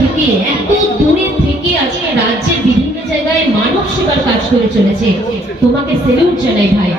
থেকে, এত দূরে থেকে আজকে রাজ্যের বিভিন্ন জায়গায় মানব সেবার কাজ করে চলেছে। তোমাকে সেলুট জানাই ভাই।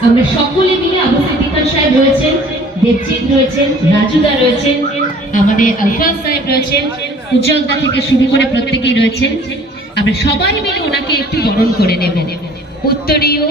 আমরা সকলে মিলে আবু সিদ্দিকার সাহেব রয়েছেন, দেবজিৎ রয়েছেন, রাজুদা রয়েছেন, আমাদের আলফাজ সাহেব রয়েছেন, উজ্জ্বলদা থেকে শুরু করে প্রত্যেকেই রয়েছেন। আমরা সবাই মিলে ওনাকে একটু বরণ করে নেব। উত্তরীয়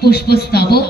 পুষ্পস্তবক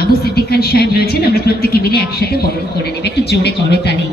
আবু সিদ্দিক খান সাহেব রয়েছেন আমরা প্রত্যেকে মিলে একসাথে বরণ করে নেব। একটু জোরে করো তালি।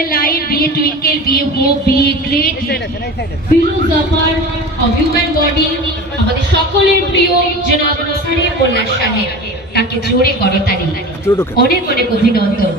a light, be a twinkle, be a hope, be a great philosopher of human body. আমাদের সকলের প্রিয় জনাব নসারি মোল্লা সাহেব তাকে জোরে করো তালি। অনেক অনেক অভিনন্দন।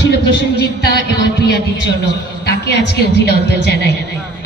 ছিল প্রসেনজিৎ দা এবং প্রিয়াদির জন্য তাকে আজকে অভিনন্দন জানাই।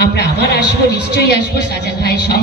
আমরা আবার আসব নিশ্চয়ই আসব সাজান ভাই সহ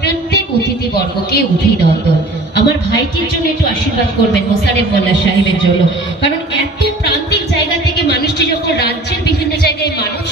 প্রত্যেক অতিথি বর্গকে অভিনন্দন। আমার ভাইটির জন্য একটু আশীর্বাদ করবেন মোসারেফ মোল্লা সাহেবের জন্য। কারণ এত প্রান্তিক জায়গা থেকে মানুষটি যখন রাজ্যের বিভিন্ন জায়গায় মানুষ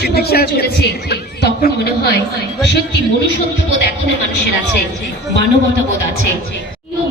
চলেছে তখন মনে হয় সত্যি মনুষ্যত্ববোধ এখনও মানুষের আছে মানবতাবোধ আছে।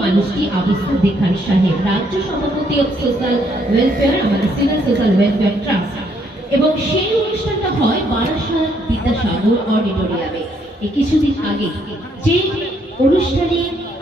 মানুষটি আবিষ্কার দেখান সাহেব রাজ্য সভাপতি অফ সোশ্যাল ওয়েলফেয়ার আমাদের সিভিল সোশ্যাল ওয়েলফেয়ার ট্রাস্ট এবং সেই অনুষ্ঠানটা হয় বারাসাত বিদ্যাসাগর অডিটোরিয়ামে। এই কিছুদিন আগে যে অনুষ্ঠানে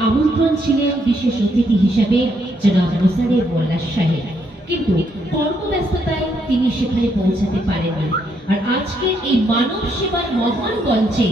আমন্ত্রণ ছিলেন বিশেষ অতিথি হিসাবে জনাব মোসারের মোল্লা সাহেব। কিন্তু কর্মব্যস্ততায় তিনি সেখানে পৌঁছাতে পারেননি। আর আজকে এই মানব সেবার মহান মঞ্চে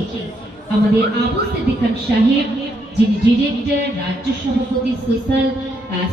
আমাদের আবু সিদ্দিক খান সাহেব, যিনি ডিরেক্টর, রাজ্য সভাপতি, সোশ্যাল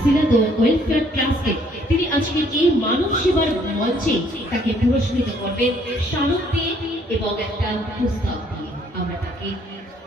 সিলাদ ওয়েলফেয়ার ট্রাস্টে তিনি আজকে এই মানব সেবার মঞ্চে তাকে পুরস্কৃত করবেন স্মারক দিয়ে এবং একটা পুস্তক দিয়ে। আমরা তাকে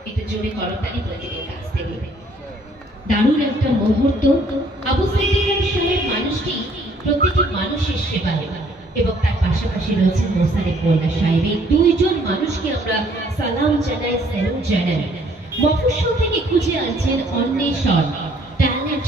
একটু জোরে করতালি প্রতিদিন কাছ থেকে দারুণ একটা মুহূর্ত। আবু সাইদ খান সাহেব মানুষটি প্রতিটি মানুষের সেবায় এবং তার পাশাপাশি রয়েছে মোসারেফ মোল্লা সাহেব এই দুইজন মানুষকে আমরা সালাম জানাই সেলুট জানাই। মফস্বল থেকে খুঁজে আনছেন অন্বেষণ।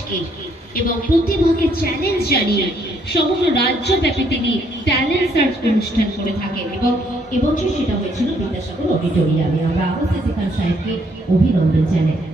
ট্যালেন্টকে এবং প্রতিভাকে চ্যালেঞ্জ জানিয়ে সমগ্র রাজ্যব্যাপী তিনি ট্যালেন্ট সার্চ অনুষ্ঠান করে থাকেন এবং এবছর সেটা হয়েছিল বিদ্যাসাগর অডিটোরিয়ামে। আমরা সাইদ খান সাহেবকে অভিনন্দন জানাই।